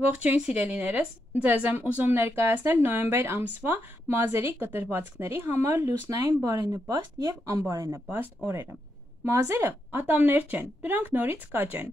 Ողջույն սիրելիներս, ձեզ եմ ուզում ներկայացնել նոյեմբեր ամսվա մազերի կտրվածքների համար լուսնային բարենպաստ եւ անբարենպաստ օրերը։ Մազերը ատամներ չեն, դրանք նորից կաճ են։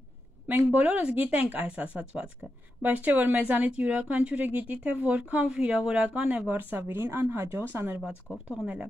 Մենք բոլորս գիտենք այս ասացվածքը, բայց չէ որ մեզանից յուրաքանչյուրը գիտի թե որքան վիրավորական է վարսավիրին անհաջող սանրվածքով թողնելը։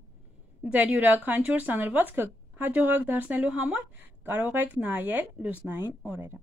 Ձեր յուրաքանչյուր սանրվածքը հաջողակ դարձնելու համար կարող եք նայել լուսնային օրերը։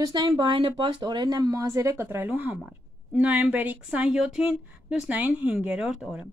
Լուսնային բարենպաստ օրերն են մազերը կտրելու համար։ Նոյեմբերի 27-ին լուսնային 5-րդ օրը։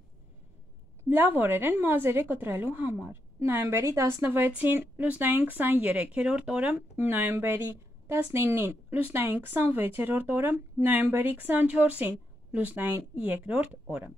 Լավ օրեր են մազերը կտրելու համար։ Նոյեմբերի 16-ին լուսնային 23-րդ օրը, նոյեմբերի 19-ին լուսնային 26-րդ օրը, նոյեմբերի 24-ին լուսնային 2-րդ օրը։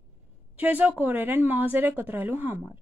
Չեզոք օրեր են մազերը կտրելու համար։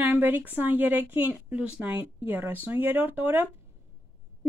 Նոյեմբերի 23-ին լուսնային 30-րդ օրը,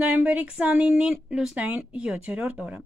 Նոյեմբերի 29-ին լուսնային 7-րդ օրը։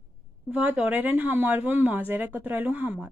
Վատ օրեր են համարվում մազերը կտրելու համար։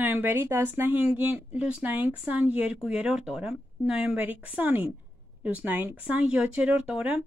Նոյեմբերի 15-ին լուսնային 22-րդ օրը, նոյեմբերի 20-ին լուսնային 27-րդ օրը,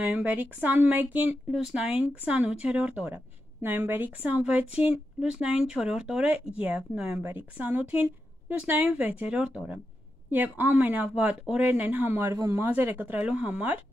նոյեմբերի 21-ին լուսնային 28-րդ օրը, նոյեմբերի 26-ին լուսնային 4-րդ օրը եւ նոյեմբերի 28-ին լուսնային 6-րդ օրը։ Եվ ամենավատ օրերն են համարվում մազերը կտրելու համար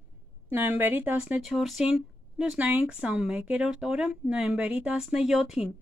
նոյեմբերի 14-ին լուսնային 21-րդ օրը, նոյեմբերի 17-ին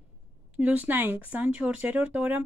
լուսնային 24-րդ օրը,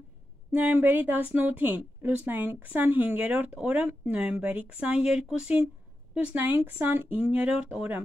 նոյեմբերի 18-ին լուսնային 25-րդ օրը, նոյեմբերի 22-ին լուսնային 29-րդ օրը,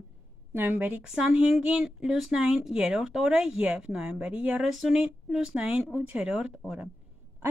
նոյեմբերի 25-ին լուսնային 3-րդ օրը եւ նոյեմբերի 30-ին լուսնային 8-րդ օրը։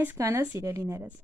Այսքանը սիրելիներս։